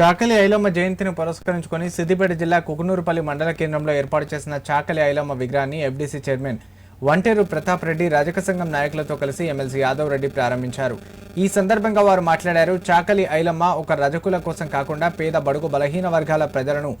చాకలి ఐలమ్మ జయంతిని పురస్కరించుకొని సిద్దిపేట జిల్లా కుకునూరుపల్లి మండల కేంద్రంలో ఏర్పాటు చేసిన చాకలి ఐలమ్మ విగ్రహాన్ని ఎఫ్డీసీ చైర్మన్ వంటేరు ప్రతాప్ రెడ్డి రజక సంఘం నాయకులతో కలిసి ఎమ్మెల్సీ యాదవ్ రెడ్డి ప్రారంభించారు. ఈ సందర్భంగా వారు మాట్లాడారు చాకలి ఐలమ్మ ఒక రజకుల కోసం కాకుండా పేద బడుగు బలహీన వర్గాల ప్రజలను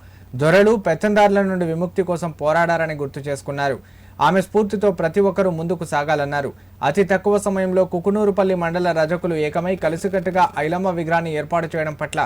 దొరలు పెత్తందారుల నుండి విముక్తి కోసం పోరాడారని గుర్తు చేసుకున్నారు. ఆమె స్ఫూర్తితో ప్రతి ఒక్కరూ ముందుకు సాగాలన్నారు. అతి తక్కువ సమయంలో కుకునూరుపల్లి మండల రజకులు ఏకమై కలిసికట్టుగా ఐలమ్మ విగ్రహాన్ని ఏర్పాటు చేయడం పట్ల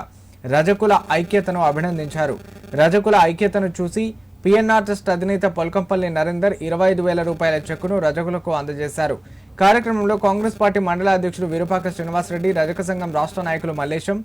రజకుల ఐక్యతను అభినందించారు. రజకుల ఐక్యతను చూసి పిఎన్ఆర్ ట్రస్ట్ అధినేత పొల్కంపల్లి నరేందర్ ఇరవై ఐదు వేల రూపాయల చెక్కును రజకులకు అందజేశారు. కార్యక్రమంలో కాంగ్రెస్ పార్టీ మండల అధ్యక్షుడు విరూపాక శ్రీనివాసరెడ్డి రజక సంఘం రాష్ట్ర నాయకులు మల్లేశం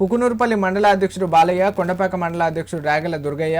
కుకునూరుపల్లి మండల అధ్యక్షుడు బాలయ్య కొండపాక మండల అధ్యక్షుడు రాగల దుర్గయ్య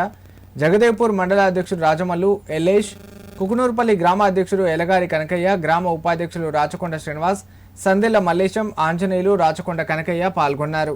జగదేవ్పూర్ మండల అధ్యక్షుడు రాజమల్లు ఎల్లేష్ కుకునూరుపల్లి గ్రామ అధ్యక్షుడు ఎలగారి కనకయ్య గ్రామ ఉపాధ్యక్షులు రాచకొండ శ్రీనివాస్ సందెల్ల మల్లేశం ఆంజనేయులు రాచకొండ కనకయ్య పాల్గొన్నారు.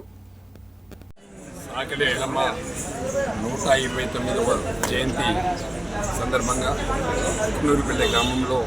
ఆకలి అమ్మ నూట ఇరవై తొమ్మిదవ జయంతి సందర్భంగా కుక్నూరుపల్లె గ్రామంలో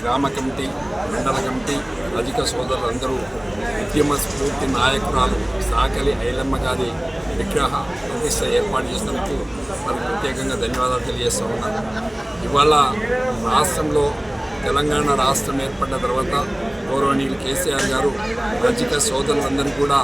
గ్రామ కమిటీ మండల కమిటీ రజక సోదరులందరూ ఉద్యమ స్ఫూర్తి నాయకురాలు సాకలి ఐలమ్మ గారి విగ్రహ ప్రతిష్ట ఏర్పాటు చేసినందుకు వారికి ప్రత్యేకంగా ధన్యవాదాలు తెలియజేస్తూ ఉన్నాను. ఇవాళ రాష్ట్రంలో తెలంగాణ రాష్ట్రం ఏర్పడ్డ తర్వాత గౌరవనీయులు కేసీఆర్ గారు రజక సోదరులందరూ కూడా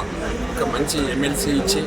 ఒక మంచి ఎమ్మెల్సీ ఇచ్చి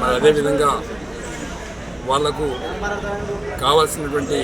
మరి అదేవిధంగా వాళ్ళకు కావాల్సినటువంటి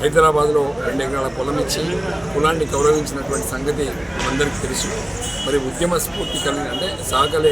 హైదరాబాద్లో రెండు ఎకరాల పొలం ఇచ్చి కులాన్ని గౌరవించినటువంటి సంగతి అందరికీ తెలుసు. మరి ఉద్యమ స్ఫూర్తి కలిగిన అంటే సాగల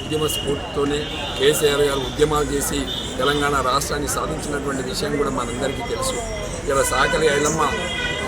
ఉద్యమ స్ఫూర్తితోనే కేసీఆర్ గారు ఉద్యమాలు చేసి తెలంగాణ రాష్ట్రాన్ని సాధించినటువంటి విషయం కూడా మనందరికీ తెలుసు. ఇలా సాకలి ఐలమ్మ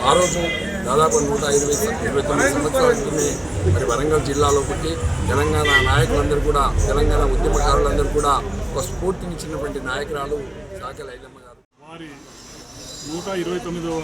ఆ రోజు దాదాపు నూట ఇరవై ఇరవై తొమ్మిది సంవత్సరాల క్రితమే మరి వరంగల్ జిల్లాలో పుట్టి తెలంగాణ నాయకులందరూ కూడా తెలంగాణ ఉద్యమకారులందరూ కూడా ఒక స్ఫూర్తినిచ్చినటువంటి నాయకురాలు సాకలి ఐలమ్మ గారు. వారి నూట ఇరవై తొమ్మిదవ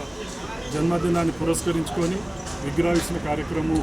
జన్మదినాన్ని పురస్కరించుకొని విగ్రహించిన కార్యక్రమం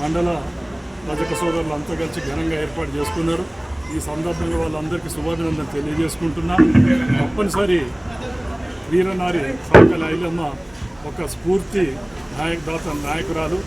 మండల రజక సోదరులు అంతా కలిసి ఘనంగా ఏర్పాటు చేసుకున్నారు. ఈ సందర్భంగా వాళ్ళందరికీ శుభాభినందనలు తెలియజేసుకుంటున్నా. తప్పనిసరి వీరనారి సాకల ఐలమ్మ ఒక స్ఫూర్తి నాయకదాత నాయకురాలు.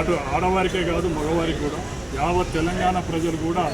అటు ఆడవారికే కాదు మగవారికి కూడా. యావత్ తెలంగాణ ప్రజలు కూడా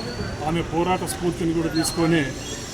ఆమె పోరాట స్ఫూర్తిని కూడా తీసుకొని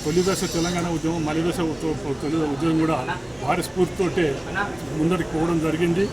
తొలిదశ తెలంగాణ ఉద్యమం మలిదశ తొలి ఉద్యమం కూడా వారి స్ఫూర్తితోటే ముందరికి పోవడం జరిగింది.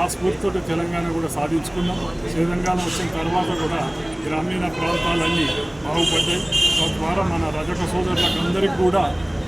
ఆ స్ఫూర్తితో తెలంగాణ కూడా సాధించుకున్నాం. తెలంగాణ వచ్చిన తర్వాత కూడా గ్రామీణ ప్రాంతాలన్నీ బాగుపడ్డాయి. తద్వారా మన రజక సోదరులకు అందరికీ కూడా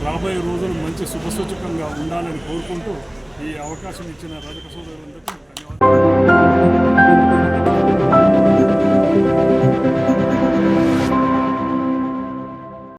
రాబోయే రోజులు మంచి శుభసూచకంగా ఉండాలని కోరుకుంటూ ఈ అవకాశం ఇచ్చిన రజక సోదరులందరికీ